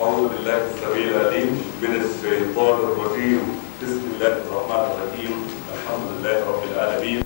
أعوذ بالله من السميع العليم من الشيطان الرجيم. بسم الله الرحمن الرحيم. الحمد لله رب العالمين.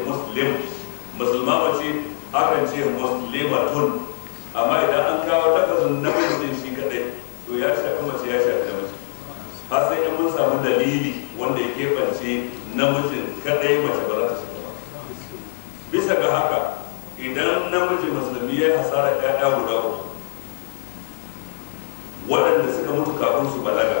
waɗanda suka mutu kafin su balaga.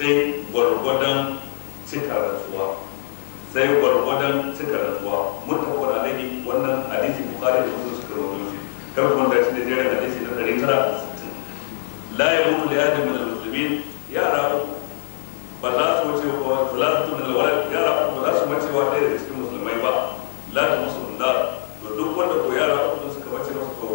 Sai gwargwadon cika rantsuwa sai gwargwadon cika rantsuwa.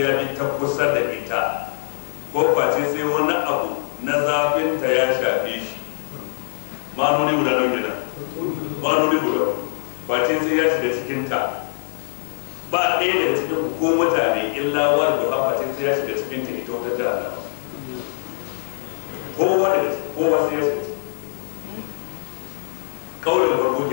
ya bi ta kusa da ita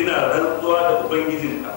ina rantsuwa da ubangijinka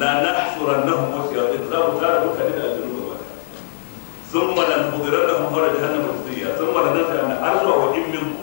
la nahsurannahum wa shayatin za mu tara mutane da aljanu gaba thumma lanhudirannahum fara jahannama jizya thumma lanata an arwa wa in minkum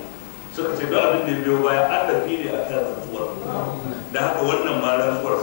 suka ce duk abin da ya biyo baya an fi ne a kan rantsuwar. Da haka wannan ma rantsuwar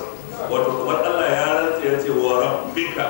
wato kamar Allah ya rantsa ya ce wa rabbika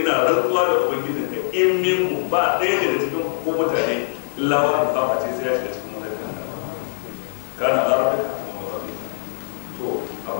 ina rantsuwa da ubangijin ka in minku ba ɗaya daga cikin ko mutane illa wa ta ce sai ya shiga cikin mutane kana rabbika.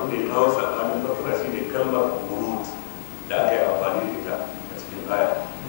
abin da ya kawo sabanin fassara shi ne kalmar murud da aka yi amfani da ita a cikin aya.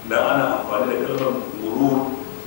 Dan ana amfani da kalmar murud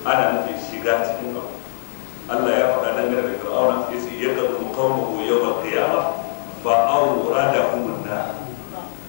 ana nufin shiga cikin abu. Allah ya faɗa dangane da Fir'auna ya ce ya kalu qaumahu yawm al-qiyamah fa awradahum an-nar.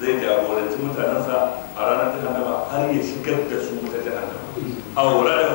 Zai jagoranci mutanensa a ranar jahannama har ya shigar da su ta jahannama. Awradahum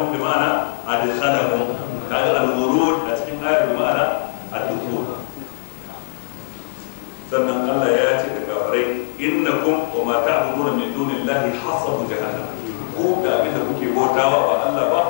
lillahi hasabu jahannam ko da abin da kuke bautawa ba Allah ba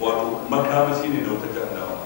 wato makamashi ne na wata jahannama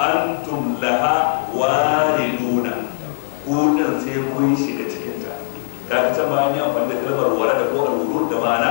antum laha wariduna. Ku dan sai kun shiga cikin ta kaga ta ma an amfani da kalmar warada ko alwurud da ma'ana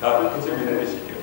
kafin ka ce mene ne shi ke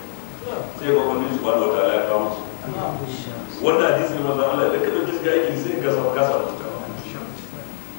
sai gwamnatin shi ba da wata ala ya kawo su wannan hadisi na manzan Allah da ka ɗauki shiga sai ka samu kasa mutu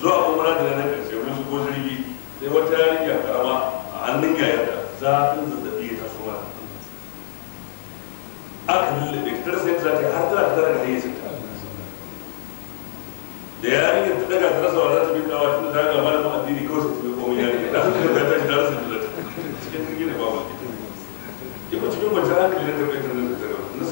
zuwa umara da na ƙarshe mun shigo jirgi sai wata yarinya karama a hannun yayarta zafin zazzaɓi.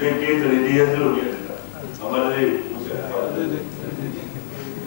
Lenke terjadi hasil dia. Amal dia.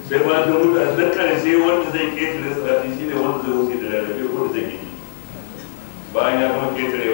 Sai ma ta mutu a na karshe wanda zai ketare sirati shi ne wanda zai wuce da rarrafe ko da zai gidi. Bayan ya kuma ketare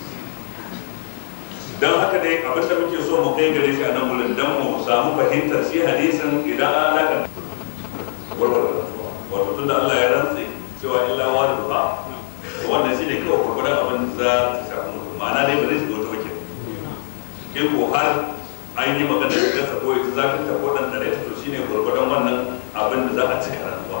abin da za a ci rantsuwa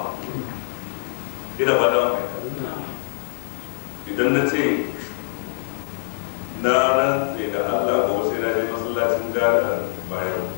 ina ba da idan na ce na rantse da Allah ko sai na je masallacin gara bayan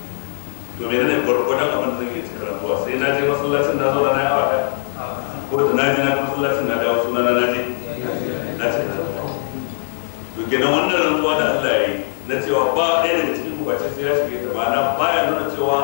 to me ne gwargwadon abin da zan iya cika rantsuwa sai na je masallacin na zo na na awa ko da na je na masallacin na dawo suna na je. Na ce rantsuwa to kenan wannan rantsuwa da Allah ya yi na cewa ba ɗaya daga cikin ku ba ce sai ya shige ta ba. Na baya nuna cewa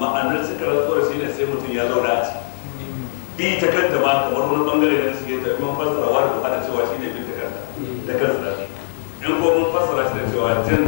ma'anar sikarar tsoron shi ne sai mutum ya zauna a ciki. Bi ta kanta ma kamar wani ɓangare da suke ta imam fassara wa da buhari cewa shi ne bi ta kanta da kan zafi in ko mun fassara shi da cewa jin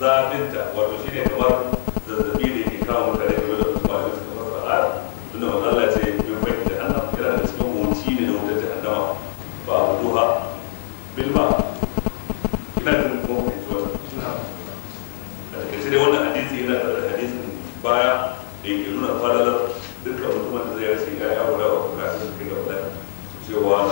zafinta wato shi ne kamar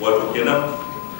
wato kenan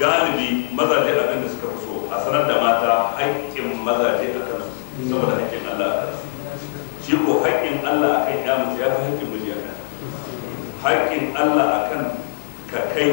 galibi mazaje abin da suka fi so a sanar da mata haƙƙin mazaje a kansu saboda haƙƙin Allah a kansu. Shi ko haƙƙin Allah a kan ya mace ya fi haƙƙin miji a kan haƙƙin Allah a kan ka kai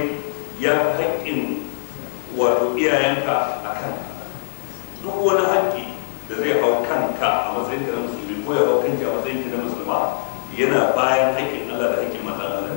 ya fi haƙƙin wato iyayenka a kan duk wani haƙƙi da zai hau kanka a matsayin ka na musulmi ko ya hau kanki a matsayin ki na musulma yana bayan haƙƙin Allah da haƙƙin matan Allah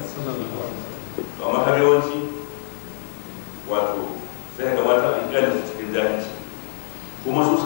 to amma har yawanci wato sai ga mata an ƙyale su cikin jahilci kuma su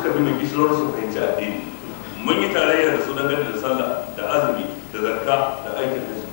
suka fi mai kishiyar su fahimci addini mun yi tarayya da su dangane da sallah da azumi da zakka da aikin hajji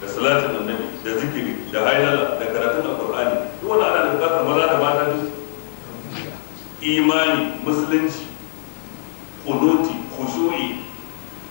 da salatin annabi da zikiri da hailala da karatun alqur'ani duk wanda ana da bukatar maza da mata duk imani musulunci kunuti khushu'i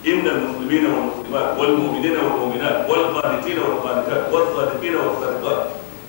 إن المسلمين والمسلمات والمؤمنين والمؤمنات والقانتين والقانتات والصادقين والصادقات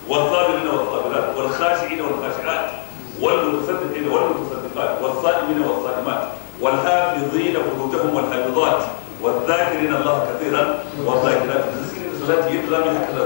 والصابرين والصابرات والخاشعين والخاشعات والمتصدقين والمتصدقات والصائمين والصائمات والحافظين فروجهم والحافظات والذاكرين الله كثيرا والذاكرات تذكر الصلاة يبقى من هكذا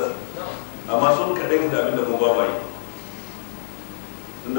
أما سن كذلك ده من المبابا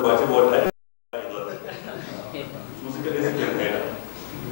ba ce ba wata su suka ɗaya suke kaina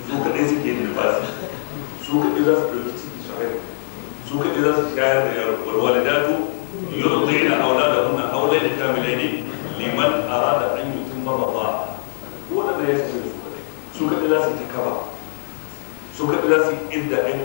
su kaɗai suke nufasi su kaɗai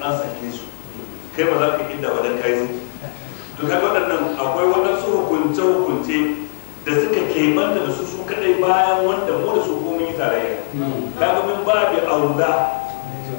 an sake su. Kai ba za ka idda ba kai su to kaga waɗannan akwai waɗansu hukunce hukunce da suka keɓanta da su su kaɗai bayan wanda mu da su ko yi tarayya. Kaga min ba da aula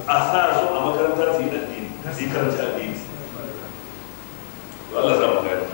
a sa su a makaranta su yi addini su yi karanci addini. Allah sa mu gani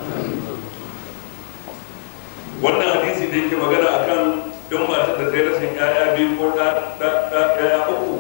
wannan hadisi da yake magana akan duk matar da ta yi rashin ƴaƴa biyu ko ta ƴaƴa uku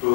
to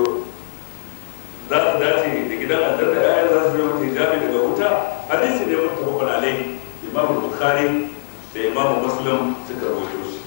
za su dace da gidan aljanna ƴaƴan za su zama hijabi daga wuta hadisi ne muttafaqun alaihi imamu bukhari da imamu muslim suka rawaito shi.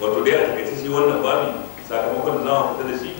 Wato dai a taƙaice shi wannan babi sakamakon da za mu fita da shi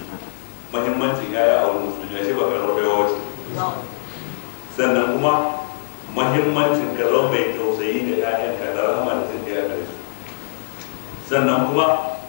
muhimmancin yaya a wurin musulmi ya ce ba karamar baiwa wace sannan kuma muhimmancin ka zama mai tausayi da ƴaƴan ka da rahama da jin gare su. Sannan kuma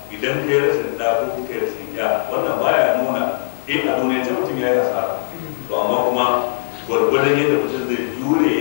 idan kai rashin ɗa ko kai rashin ya wannan baya nuna in a duniya ce mutum ya yi hasara to amma kuma gwargwadon yadda mutum zai jure ya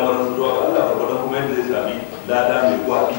lamarin su zuwa ga Allah gwargwadon kuma yadda zai sami lada mai gwaɓi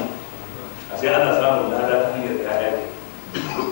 a sai ana samun lada ta hanyar ƴaƴa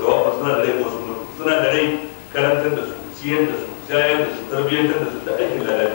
da wafa suna da rai sun suna? Da rai karantar da su ciyar da su shayar da su tarbiyyantar da su da aikin lada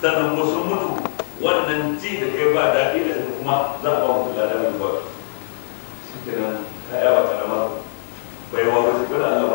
sannan kuma sun mutu wannan ji da kai ba daɗi da kuma za a ba mutum lada mai gwaɓi shi kenan ƴaƴa ba ƙarama baiwa ba kada Allah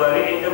مضارعهم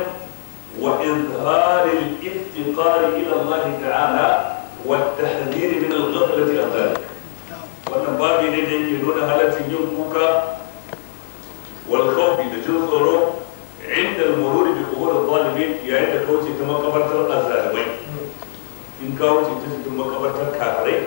وإظهار الافتقار إلى الله تعالى والتحذير من الغفلة عن ذلك. والنبابي لدي يقولون هل تنجبك والخوف يجوز عند المرور بقبور الظالمين يا عند كوتي ثم قبر الظالمين. إن كوتي ثم قبر الكافرين.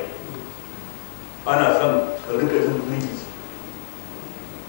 أنا سم ركز زمريز.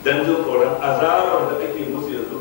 دنجو كورا أزار ولا تكي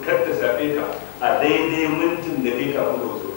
كتسابيكا. A daidai mintin da kai kafin ka wuce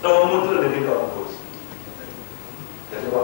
tsawon mintin da kai kafin ka wuce. Ka ji ba?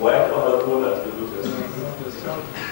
Wa ya kama da tona a cikin zuciya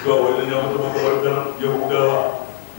zuwa wajen ya mutu makabartar yahudawa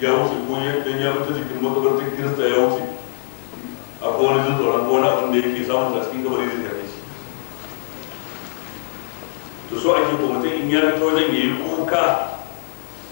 ya wuce ko dan ya mutu cikin makabartar kirista ya wuce. A kowane jin tsoron ko wani abin da yake samun a cikin kabari zai shafe shi. To so ake ko mutum in ya fito wajen ya yi kuka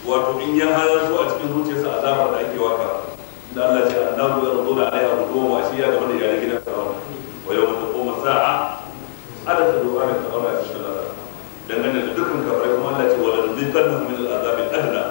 wato in ya halarto a cikin zuciyarsa azabar da ake waƙa da Allah ce annabi ya rubu da alaiha rubu wa shi ya gaba da yare gidan fir'auna wa yawma taqumu sa'a ada ta du'a da fir'auna a cikin Allah dangane da dukkan kafirai kuma Allah ce wala nuziqannahum min al-azab al-adna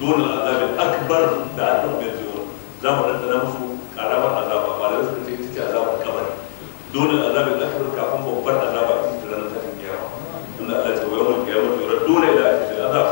dun al-azab al-akbar da annahum yarji'un za mu dandana musu karamar azaba ba da suka ce ita ce azabar kabari dun al-azab al-akbar kafin babbar azaba a cikin ranar tashin kiyama tunda Allah ce wa yawmal qiyamati yuradduna ila ashadil azab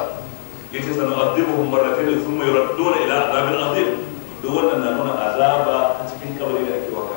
ya ce sanu'adhibuhum marratayn thumma yuradduna ila azabin azim duk wannan na nuna azaba a cikin kabari da ake waƙa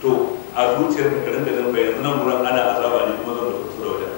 to a zuciyar ka karin da zamba yanzu nan gurin ana azaba ne kuma zan da kusa da wajen.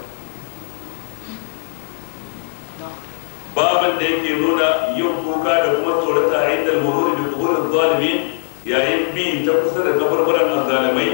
Baban da yake nuna yin kuka da kuma tsorata a inda al-mururi bi quburin zalimin yayin bi ta kusa da kabarbaran azzalimai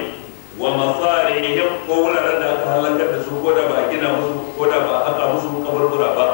wa masarihim ko wuraren da aka halakar da su ko da ba a gina musu ko da ba a haka musu kabarbura ba.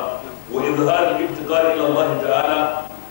Wa izhar al-ibtiqar ila Allah ta'ala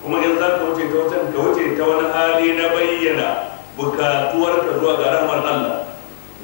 kuma in za ka wuce ta wuce ta wani hali na bayyana bukatuwar ka zuwa ga rahmar Allah.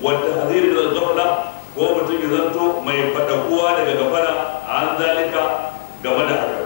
wanda hadiri da zauna ko mutum ya zanto mai fada fadakuwa daga gafara an zalika game da haka.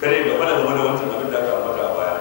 Kare gaba da game da wancan abin da aka ambata a baya.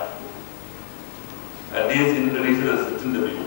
Hadisi na dari shida sittin da biyu.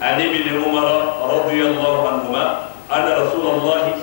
An ne umara radiyallahu anhu ma ana rasulallahi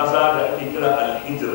ƙasa da ake kira alhijir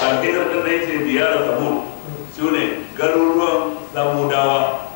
alhijir din da yake diyar samud su ne garuruwan samudawa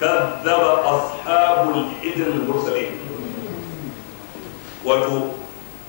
kazzaba ashabul hijr al-mursalin. Wato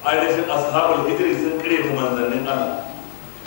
ainihin ashabul hijri sun kire ta manzannin Allah.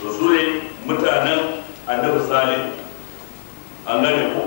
To su ne mutanen annabi salim an gane ko?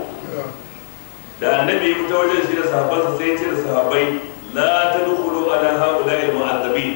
Da annabi ya fita wajen shi da sahabbansa sai ya ce da sahabbai la tadkhulu ala haula'i al-mu'azzabin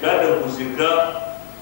kada ku shiga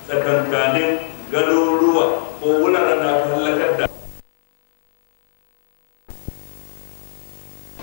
tsakankanin garuruwa ko wuraren da aka halakar da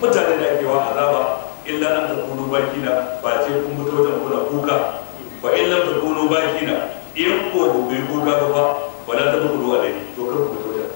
mutane da ake wa azaba illa an takunu bakina ba ce kun fito wajen kuna kuka. Fa in lam takunu bakina in ko ba ku yi kuka ba ba wala ta dukulu alai to kar ku fito wajen.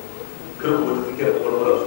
Kar ku fito tsakiyar kabarbaran su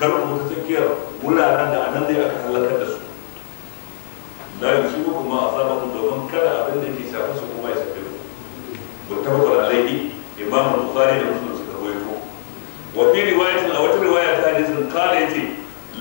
kar ku fito tsakiyar wuraren da a nan dai aka halakar da su. La yusibu kuma asabakum domin kada abin da ke shafa su kuma ya shafe ku muttafaqun alaihi imam al-bukhari da muslim suka rawaito wa fi riwayatin a wata riwaya ta hadisin qala ya ce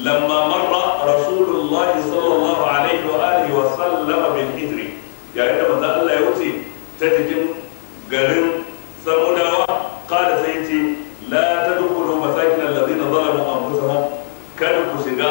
lamma marra rasulullah sallallahu alaihi wa alihi wa sallam bil hijri yayin da manzon Allah ya wuce ta cikin garin samudawa qala sai ya ce la tadkhulu masakin alladhina zalamu anfusahum kada ku shiga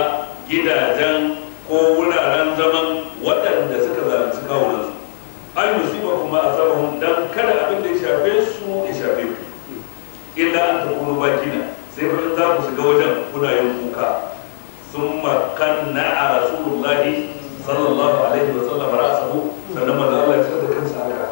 gidajen ko wuraren zaman waɗanda suka zalunci kawunansu an musiba kuma a sabahun dan kada abin da ya shafe su ya shafe ku illa an ta kuma bakina sai fa za ku shiga wajen kuna yin kuka sun makanna a rasulullahi sallallahu alaihi wa sallam ra'sahu sannan manzo Allah ya tsada kansa haka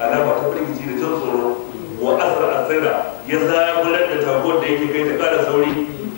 alama ta firgici da jin tsoro wa asra asira ya zaburar da tagon da yake kai ta kara sauri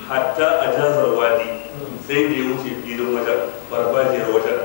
hatta a jazar wadi sai da ya wuce filin wajen farfajiyar wajen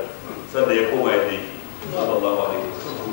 sanda ya koma yadda yake. Sallallahu alaihi wasallam.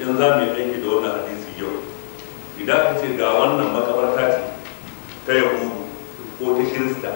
In za mu yi aiki da wannan hadisi yau. Idan aka ce ga wannan makabarta ce ta yahudu ko ta kirista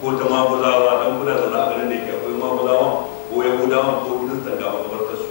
ko ta maguzawa dan kuna zaune a garin da yake akwai maguzawan ko yahudawan ko kirista ga makabartar su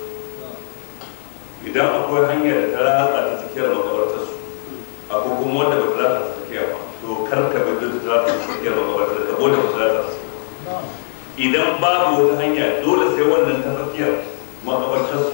idan akwai hanyar da ta ratsa ta tsakiyar makabartar ko kuma wanda ba za ta tsakiya ba. To kar ka bi da za ta tsakiya ba ba ka buɗe ba za ta idan babu wata hanya dole sai wannan ta tsakiya makabartar su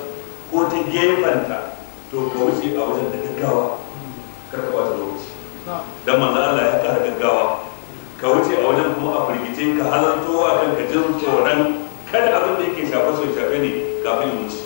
ko ta gefanta to ka wuce a wajen da gaggawa. Kar ka bata lokaci. Dan manzo Allah ya kara gaggawa. Ka wuce a wajen kuma a firgice ka halanto a kan ka jin tsoron kada abin da yake shafe so shafe ne kafin ya wuce.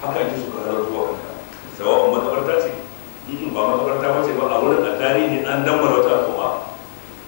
Haka ake so ka halanto a kanka. Sawa makabarta ce ba makaranta ba ce ba a wurin a tarihi an dammara wata al'umma.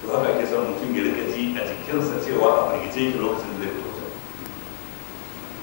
To haka ake son mutum ya riƙa ji a jikinsa cewa a firgice yake lokacin da zai fito.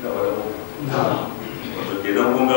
Ina ba da mu wato kenan kun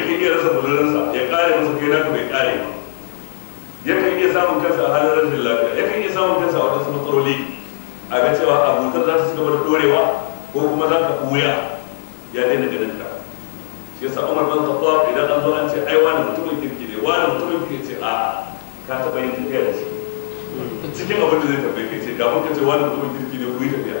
wanda zai tabbai kai ce kafin ka ce wani mutumin kirki ne ku yi tafiya.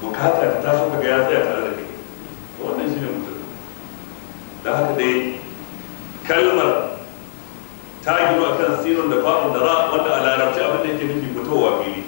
Bukata ta taso ka ga ya tsaya tare da kai. Wannan shi ne mutum. Da haka dai kalmar ta gino a kan sinon da fa'un da ra wanda a larabci abin da yake nufi fitowa fili.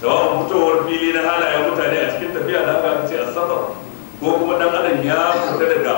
Sababin fitowar fili na halayen mutane a cikin tafiya da haka ce a safar ko kuma dan adam ya fita daga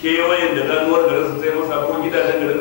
kewayen da ganuwar garinsu sai masa ko gidajen garin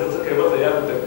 su suka yi masa ya fita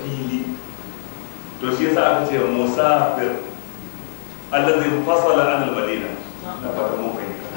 to shi yasa aka ce musafir allazi fasala an al-madina na fata mun fahimta.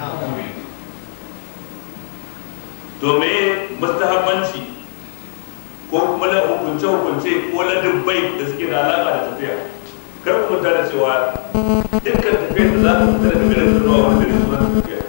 To me mustahabbanci? Ko kuma da hukunce hukunce ko ladabbai da suke da alaka da tafiya? Kar ku manta da cewa dukkan tafiyar da za ka fita daga garin zuwa wani garin tafiya.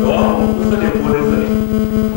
Da wa kusa ne ko nesa ne?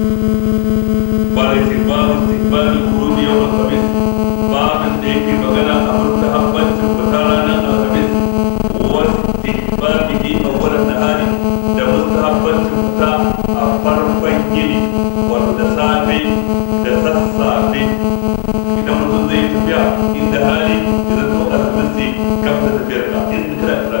kana da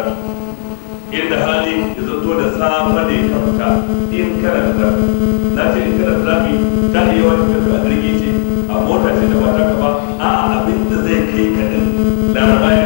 inda hali ya zato da safe ne ka fita in kana da zafi na ce in kana da ta iya wata tafiya a jirgi ce a mota ce da ba ta ba a'a abin da zai kai ka din laraba ya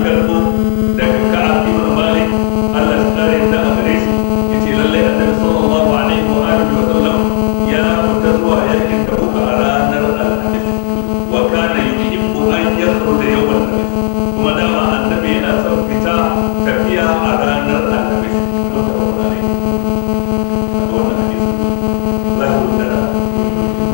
Good.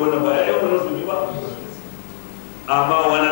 Wannan ba ya wannan su ba. Amma wani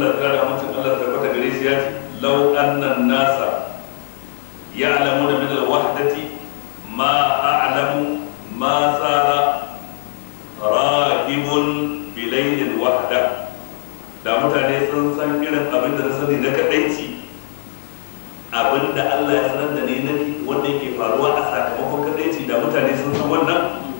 Allah ta da mutum Allah ta kwata gari shi ya ce law anna nasa ya'lamu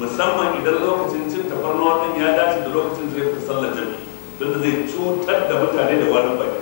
musamman idan lokacin cin tafarnuwa din ya dace da lokacin zai fi sallar jami'i don zai cutar da mutane da wani bai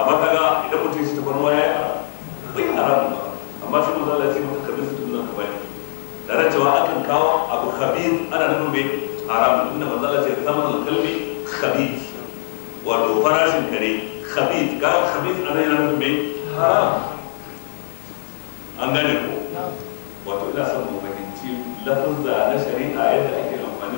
amma kaga idan mutum shi tafarnuwa ya yi bai haram ba. Amma shi mun shi maka kabin su tunan ka da ran cewa akan kawo abu khabir ana nufin bai haram. Inda manzo zalla shi zaman al-qalbi khabith. Wato farashin kare khabith. Ga khabith ana yana nufin bai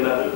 get up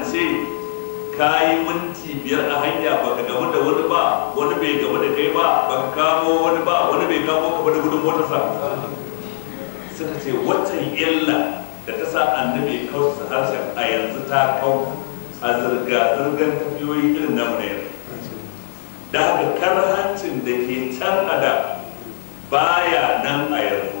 baya nan a yanzu.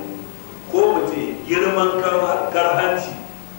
Ko mu ce girman karhanci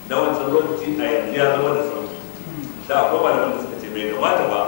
na wancan lokaci a yanzu ya zama da sauƙi. Da akwai malaman da suka ce bai kamata ba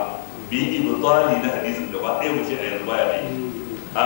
bi ibtali na hadisin gaba ɗaya mu ce a yanzu baya aiki a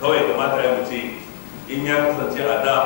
kawai kamata ya mu ce in ya kasance a da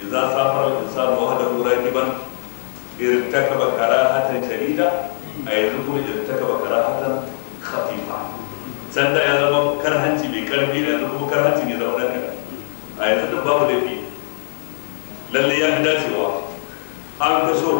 idza safara al-insanu wahdahu rakiban irtakaba karahatan shadida a yanzu kuma irtakaba karahatan khafifa can da ya zama karhanci mai ƙarfi da yanzu kuma karhanci ne zama ɗan a yanzu duk babu laifi. Lalle ya fi dacewa. An fi so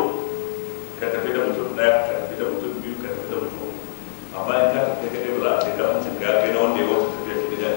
ka tafi da mutum ɗaya ka tafi da mutum biyu ka tafi da mutum amma in ka tafi kaɗai ba za a ce karhancin ka kai na wanda ya wata tafiya shi da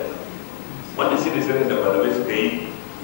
wannan shi ne shirin da malamai suka yi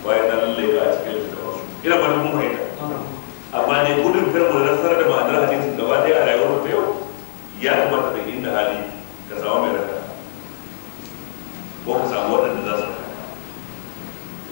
bayan na lalle ka a cikin littattafansu. Ina ba da mun haita amma ne gudun kar mu rasar da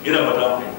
ina ba ta mai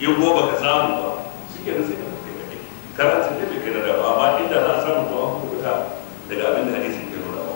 in kuma baka samu ba shi ke sai ka kai kai karatu ne bai kai na dama amma inda za a samu to an kubuta daga abin da hadisi ke nuna ba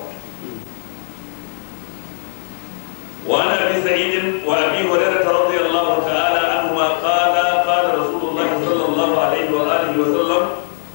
wa ana bi sa'idin wa abi hurairah radiyallahu ta'ala anhu ma qala qala rasulullahi sallallahu alaihi wa alihi wa sallam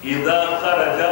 idza kharaja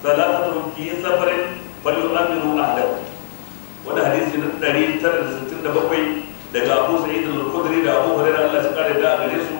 thalathatun fi safarin falyu'amiru ahlahu wannan hadisi na 967 daga abu sa'id al-khudri da abu hurairah Allah ya kare da gare su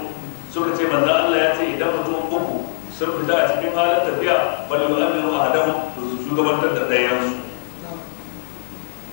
suka ce manzo Allah ya ce idan mutum uku sun fita a cikin halin tafiya bal yu'minu ahadahum to su shugabantar da ɗayan su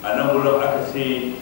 a nan gurin aka ce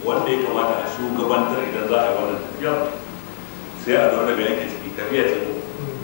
wanda ya kamata a shugabantar idan za a yi wannan tafiya sai a zaune da yake ciki tafiya ce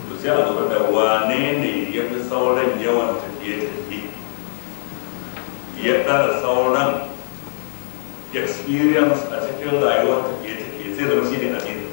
to sai a zaune da wane ne ya fi sauran yawan tafiye-tafiye? Ya tsara sauran experience a cikin rayuwar tafiye-tafiye sai zama shi ne amina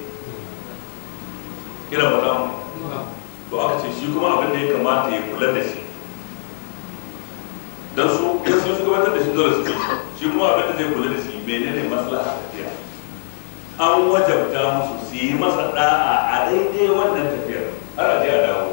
kira ba mu to aka ce shi kuma abin da ya kamata ya kula da shi don su sun shugabantar da shi dole su shi kuma abin da zai kula da shi menene maslaha tafiya an wajabta musu su yi masa da'a a daidai wannan tafiyar har a je a dawo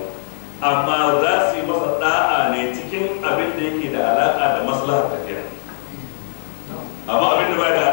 amma za su yi masa da'a ne cikin abin da yake da alaka da maslahar tafiya amma abin da ba da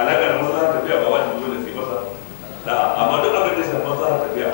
alaka da maslahar tafiya ba wajibi dole su yi masa da'a amma duk abin da shafi maslahar tafiya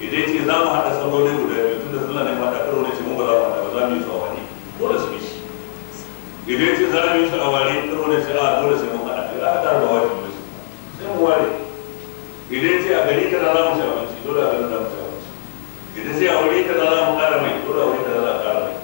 idan ce za mu haɗa salloli guda biyu tun da sallah ne ma da karo ne ce mun ba za mu haɗa ba za mu yi su a wani dole su yi shi. Idan ce za mu yi su a wani karo ne ce a dole sai mun haɗa idan aka da wajibi su sai mu ware. Idan ce a gari kaza za mu ci abinci dole a garin za mu ci abinci. Idan sai a wuri kaza za mu ƙara mai dole a wuri kaza za a ƙara mai.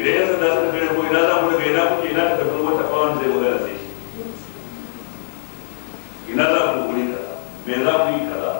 Idan yan sanda suka kare ko ina za mu daga ina kuke ina ka tafi wata kawai zai magana sai shi ina za ku wuri kaza me za yi kaza?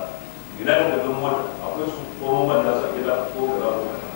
Ina ka tafi mota? Akwai su ko man da su gida ko kaza ko kaza.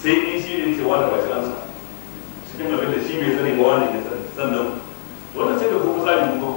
Sai in shi ne ce wani ba shi ansa. Cikin abin da shi bai sani ba wani sani. Sannan wannan sai da kuma mu ko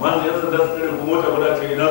wanda ya san da su tare ko mota guda ce ina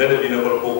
ladabi na farko da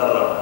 sarrafa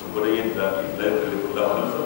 ta gurin yadda la yukallifu Allahu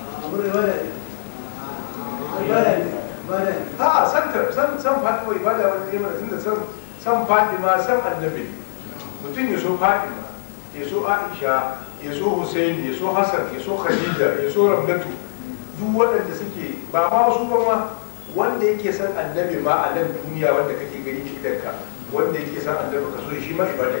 annabi ka so shi ma ibada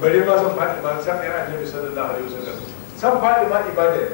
bare ma san Fatima san ɗan annabi sallallahu alaihi wasallam san Fatima ibada ne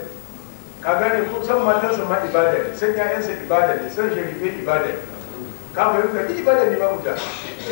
ka gane ko san matarsa ma ibada ne san ƴaƴansa ibada ne san sharifai ibada ne ka fahimta ni ibada ne ba mu ta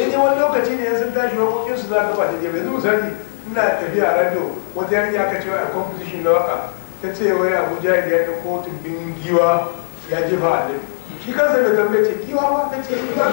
in dai wani lokaci ne sun tashi wakokin su za ka ba daidai yanzu misali ina tafiya a radio wata yarinya aka ce a competition na waƙa ta ce wai abuja ya ɗauko tumbin giwa ya jefa a nan shi kansa bai tambaye ce giwa ba ta ce giwa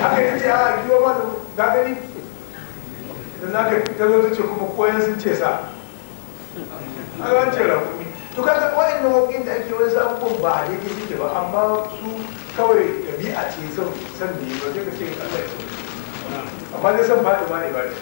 haka ta ce a giwa ba da ga gani da na ka ta zo ta ce kuma koyan sun ce sa. A ga ce rakumi. To kaga wa'annan wakokin da ake wani sabon ba a daidai suke ba amma su kawai ɗabi'a ce son san ne ba sai ka ce Allah ya so amma dai san faɗi ma ne ba ne.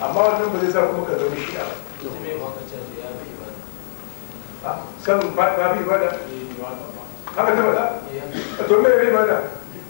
Amma wannan ba zai sa kuma ka zama shi a ba san faɗi ma bi ibada haka ta faɗa? A to me ne ibada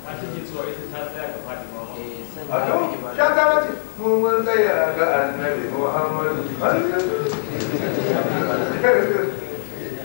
ta take cewa ita ta tsaya ga ba to ya ta mace mun mun tsaya ga annabi muhammadu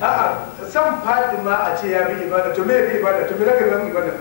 a'a san faɗi ma a ce ya bi ibada. To me bi ibada? To me zaka bi ibada?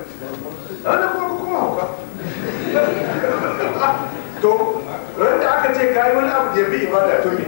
Wannan kuma kuma hauka. To ran aka ce kayi wani abu ya bi ibada to me?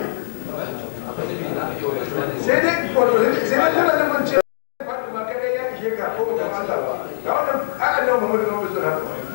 Sai dai wato sai dai tana da mun ce Fatima kadai ya ishe ka ko ba Allah ba. Wannan a'a nan Muhammadu sallallahu alaihi wasallam.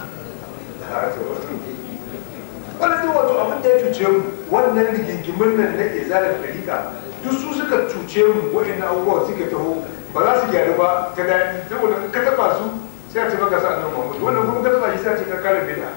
Wannan duk wato abin da ya cuce mu wannan rigingimin nan na izalar dalika duk su suka cuce mu wa'annan abubuwa suka taho ba za su gyaru ba ta daɗi. Saboda ka taɓa su sai a ce maka sa annabi Muhammadu. Wannan kuma ka taɓa shi sai a ce ka kare bid'a.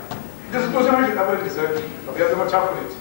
Duk su to rashin abin da sai abu ya zama chocolate.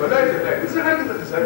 Ba za ta daɗi sai rashin da sai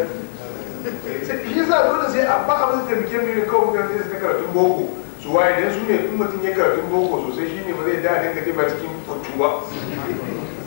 shi yasa dole sai a ba abin da taimake mu ne kawai mutane sai su ta karatun boko. Su waye dan su ne in mutum ya karatun boko sosai shine ba zai da dinga je ba cikin kutu ba.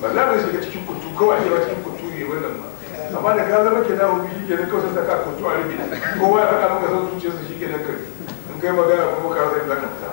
Ba za ka shiga cikin kutu kawai ne ba cikin kutu ne wannan ba. Amma da ka zama ke nahu shi ke nan kawai sai ka kutu a rubi kowa ya faɗa maka son zuciyarsa shi ke nan kai in kai magana kuma ka zai zaka fita.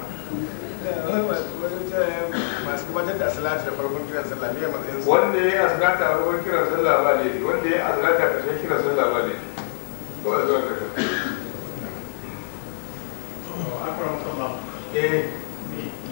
Masu gabatar da salatu da farkon kiran sallah ne matsayin su wanda ya yi asnata a ruwan kiran sallah ba ne wanda ya yi asnata a ƙarshen kiran sallah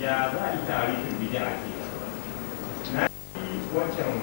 ya za a yi tarihin bid'a ke na yi wancan